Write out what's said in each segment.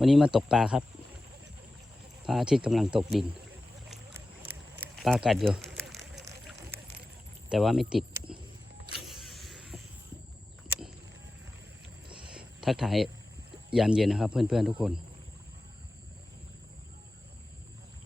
วันนี้มาตกปลาครับพระอาทิตย์กำลังตกดิน ปลากัดอยู่ แต่ว่าไม่ติด ทักทายยามเย็นนะครับ เพื่อนๆทุกคน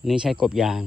นี่ใช้กบยาง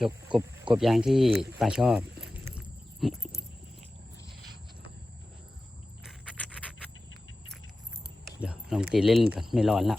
จบกบกบยางที่ปลาชอบ เดี๋ยวลองตีเล่นก่อนไม่ร้อนละ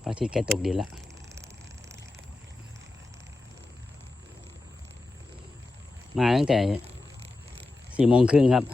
พระอาทิตย์ใกล้ตกดินละมาตั้งแต่สี่โมงครึ่งครับ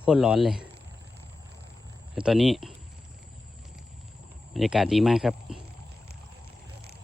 โคตรร้อนเลยแต่ตอนนี้บรรยากาศดีมากครับ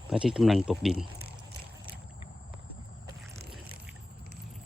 พระอาทิตย์กำลังตกดิน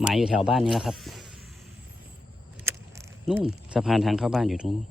หมายอยู่แถวบ้านนี้แหละครับ นู่นสะพานทางเข้าบ้านอยู่ตรงนู้น